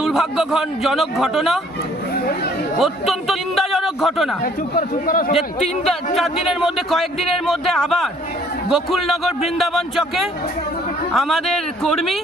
দুর্ভাগ্যজনক ঘটনা অত্যন্ত নিন্দাজনক ঘটনা যে তিন চার দিনের মধ্যে কয়েকদিনের মধ্যে আবার গোকুলনগর বৃন্দাবন চকে আমাদের কর্মী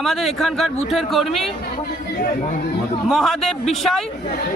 আমাদের এখানকার বুথের কর্মী মহাদেব বিষয়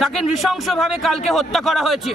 তাকে নৃশংসভাবে কালকে হত্যা করা হয়েছে।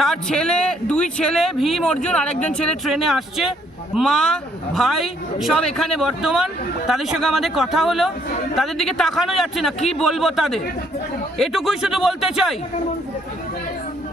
তার ছেলে, দুই ছেলে, ভীম, অর্জুন, আরেকজন ছেলে ট্রেনে আসছে। মা, ভাই, সব এখানে বর্তমান। তাদের সঙ্গে আমাদের কথা হলো। তাদের দিকে তাকানো যাচ্ছে না, কি বলব তাদের? এটুকুই শুধু বলতে চাই।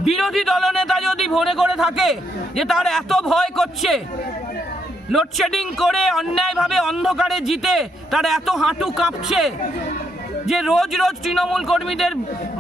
বিরোধী দলনেতা যদি ভরে করে থাকে, যে তার এত ভয় করছে লোডশেডিং করে অন্যায়ভাবে অন্ধকারে জিতে তার এত হাঁটু কাঁপছে যে রোজ রোজ তৃণমূল কর্মীদের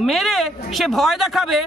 মেরে সে ভয় দেখাবে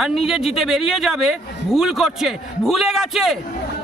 আর নিজে জিতে বেরিয়ে যাবে, ভুল করছে। ভুলে গেছে।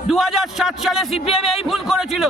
দু হাজার সাত সালে সিপিএম এই ভুল করেছিল।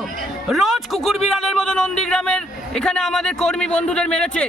রোজ কুকুর বিড়ালের মতো নন্দীগ্রামের এখানে আমাদের কর্মী বন্ধুদের মেরেছে।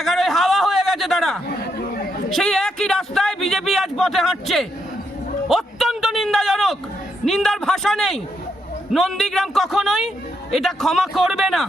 এগারোয় হাওয়া হয়ে গেছে তারা। সেই একই রাস্তায় বিজেপি আজ পথে হাঁটছে। নেই। নন্দীগ্রাম কখনোই এটা ক্ষমা করবে না।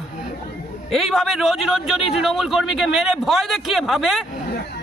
এইভাবে রোজ রোজ যদি তৃণমূল কর্মীকে মেরে ভয় দেখিয়ে ভাবে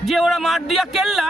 যে ওরা মার দিয়া কেল্লা,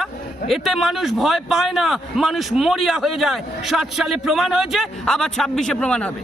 এতে মানুষ ভয় পায় না, মানুষ মরিয়া হয়ে যায়। সাত সালে প্রমাণ হয়েছে, আবার ছাব্বিশে প্রমাণ হবে।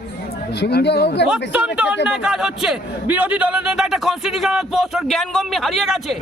অত্যন্ত অন্যায় কাজ হচ্ছে। বিরোধী দলনেতা একটা কনস্টিটিউশনাল পোস্ট ওর জ্ঞানগম্যি হারিয়ে গেছে।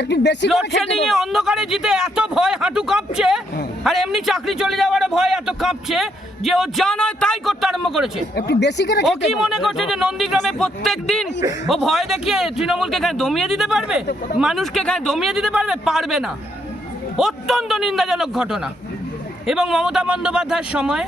একটু বেশি লোডশেডিং এ অন্ধকারে জিতে এত ভয় হাঁটু কাঁপছে। আর এমনি চাকরি চলে যাওয়ার ভয় এত কাঁপছে যে ও যা নয় তাই করতে আরম্ভ করেছে। একটু বেশি করে ও কি মনে করছে যে নন্দীগ্রামে প্রত্যেক দিন ও ভয় দেখিয়ে তৃণমূলকে এখানে দমিয়ে দিতে পারবে? মানুষকে এখানে দমিয়ে দিতে পারবে? পারবে না। অত্যন্ত নিন্দাজনক ঘটনা। এবং মমতা বন্দ্যোপাধ্যায়ের সময়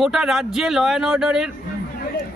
গোটা রাজ্যে ল অ্যান্ড অর্ডারের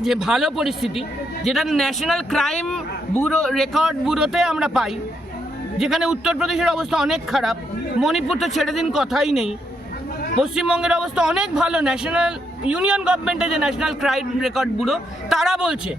যে ভালো পরিস্থিতি যেটা ন্যাশনাল ক্রাইম ব্যুরো রেকর্ড ব্যুরোতে আমরা পাই যেখানে উত্তরপ্রদেশের অবস্থা অনেক খারাপ মণিপুর তো ছেড়ে দিন কথাই নেই পশ্চিমবঙ্গের অবস্থা অনেক ভালো ন্যাশনাল ইউনিয়ন গভর্নমেন্টের যে ন্যাশনাল ক্রাইম রেকর্ড ব্যুরো তারা বলছে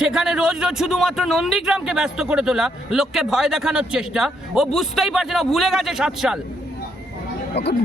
সেখানে রোজ রোজ শুধুমাত্র নন্দীগ্রামকে ব্যস্ত করে তোলা লোককে ভয় দেখানোর চেষ্টা ও বুঝতেই পারছে না ভুলে গেছে সাত সাল।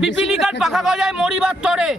পিপিলিকার পাখা গজায় মরিবার তরে।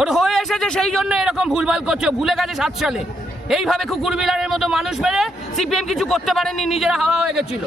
ওর হয়ে এসেছে সেই জন্য এরকম ভুলভাল করছে। ভুলে গেছে সাত সালে। এইভাবে কুকুর বিলারের মতো মানুষ মেরে সিপিএম কিছু করতে পারেনি নিজেরা হাওয়া হয়ে গেছিল।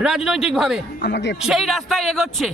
রাজনৈতিকভাবে। আমাকে সেই রাস্তায় এগোচ্ছে।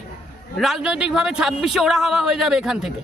রাজনৈতিকভাবে ছাব্বিশে ওরা হাওয়া হয়ে যাবে এখান থেকে।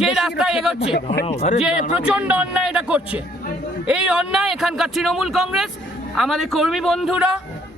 সেই রাস্তায় এগোচ্ছে। যে প্রচণ্ড অন্যায় এটা করছে। এই অন্যায় এখানকার তৃণমূল কংগ্রেস আমাদের কর্মী বন্ধুরা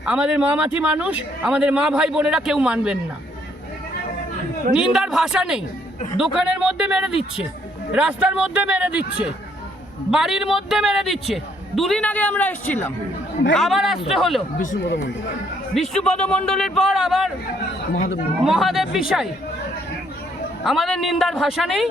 আমাদের মামাটি মানুষ আমাদের মা ভাই বোনেরা কেউ মানবেন না। নিন্দার ভাষা নেই। দোকানের মধ্যে মেরে দিচ্ছে রাস্তার মধ্যে মেরে দিচ্ছে বাড়ির মধ্যে মেরে দিচ্ছে। দুদিন আগে আমরা এসেছিলাম আবার আসতে হলো। বিষ্ণুপদ মণ্ডলের পর আবার মহাদেব বিষয়। আমাদের নিন্দার ভাষা নেই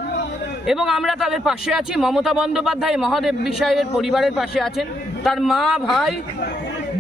এবং আমরা তাদের পাশে আছি। মমতা বন্দ্যোপাধ্যায় মহাদেব বিষয়ের পরিবারের পাশে আছেন। তার মা ভাই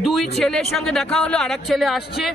দুই ছেলের সঙ্গে দেখা হলো আর ছেলে আসছে।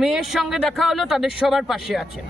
মেয়ের সঙ্গে দেখা হলো তাদের সবার পাশে আছেন।